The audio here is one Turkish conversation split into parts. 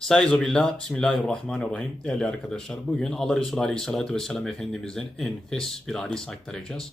Estaizu billah, Bismillahirrahmanirrahim. Değerli arkadaşlar, bugün Allah Resulü Aleyhisselatü Vesselam Efendimiz'den enfes bir hadis aktaracağız.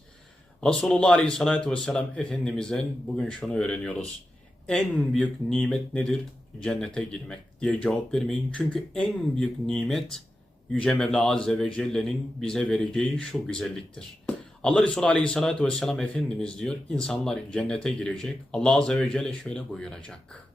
Resulullah Aleyhisselatü Vesselam Efendimiz'den bugün şunu öğreniyoruz. En büyük nimet nedir? Cennete girmek diye cevap vermeyin. Çünkü en büyük nimet Yüce Mevla Azze ve Celle'nin bize vereceği şu güzelliktir. Allah Resulü Aleyhisselatü Vesselam Efendimiz diyor, insanlar cennete girecek. Allah Azze ve Celle şöyle buyuracak.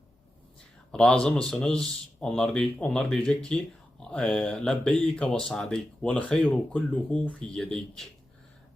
Razı mısınız? Onlar, diye, onlar diyecek ki lebbeyke ve sa'deyk vel hayru kulluhu.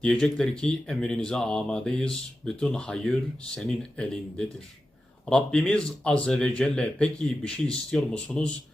Diyecekler ki emrinize amadeyiz. Bütün hayır senin elindedir. Rabbimiz Azze ve Celle peki bir şey istiyor musunuz?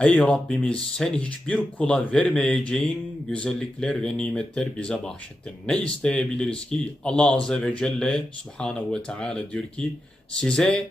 Ey Rabbimiz sen hiçbir kula vermeyeceğin güzellikler ve nimetler bize bahşettin. Ne isteyebiliriz ki? Allah Azze ve Celle Subhanahu ve Teala diyor ki size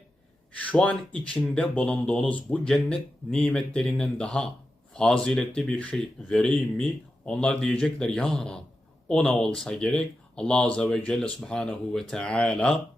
şu an içinde bulunduğunuz bu cennet nimetlerinden daha faziletli bir şey vereyim mi? Onlar diyecekler ya Rab ona olsa gerek. Allah Azze ve Celle Subhanahu ve Teala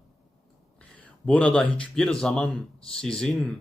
burada hiçbir zaman sizin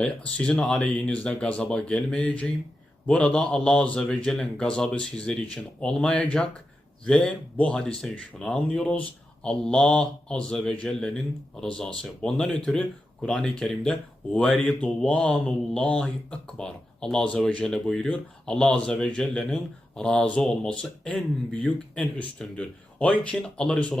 sizin aleyhinizde gazaba gelmeyeceğim. Burada Allah Azze ve Celle'nin gazabı sizler için olmayacak ve bu hadisten şunu anlıyoruz. Allah Azze ve Celle'nin rızası. Bundan ötürü Kur'an-ı Kerim'de وَرِضْوَانُ ekbar. Allah Azze ve Celle buyuruyor. Allah Azze ve Celle'nin razı olması en büyük, en üstündür. O için Allah Resulü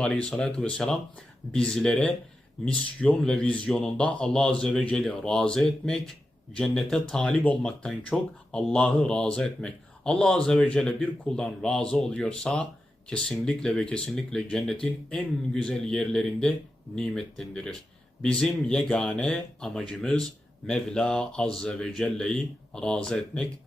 Aleyhisselatü Vesselam bizlere misyon ve vizyonunda Allah Azze ve Celle razı etmek, cennete talip olmaktan çok Allah'ı razı etmek. Allah Azze ve Celle bir kuldan razı oluyorsa kesinlikle ve kesinlikle cennetin en güzel yerlerinde nimetlendirir. Bizim yegane amacımız Mevla Azze ve Celle'yi razı etmek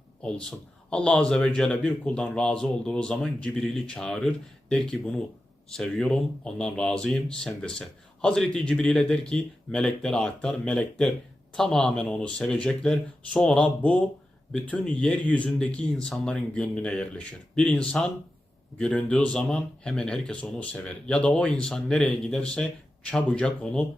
olsun. Allah Azze ve Celle bir kuldan razı olduğu zaman Cibril'i çağırır. Der ki bunu seviyorum, ondan razıyım, sen de sev. Hazreti Cibril'e der ki meleklere aktar. Melekler tamamen onu sevecekler. Sonra bu bütün yeryüzündeki insanların gönlüne yerleşir. Bir insan göründüğü zaman hemen herkes onu sever. Ya da o insan nereye giderse çabucak onu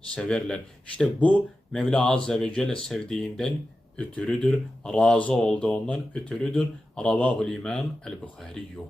severler. İşte bu Mevla Azze ve Celle sevdiğinden ötürüdür. Razı olduğundan ötürüdür. Ravahul İmam el-Bukhariyyuh.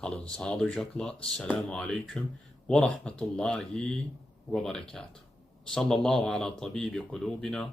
Kalın sağlıcakla. Selamun Aleyküm ve Rahmetullahi ve Berekatuhu. Sallallahu ala tabibi kulubina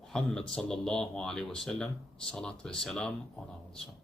Muhammed sallallahu aleyhi ve sellem salat ve selam ona olsun.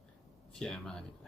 Fi emanillah.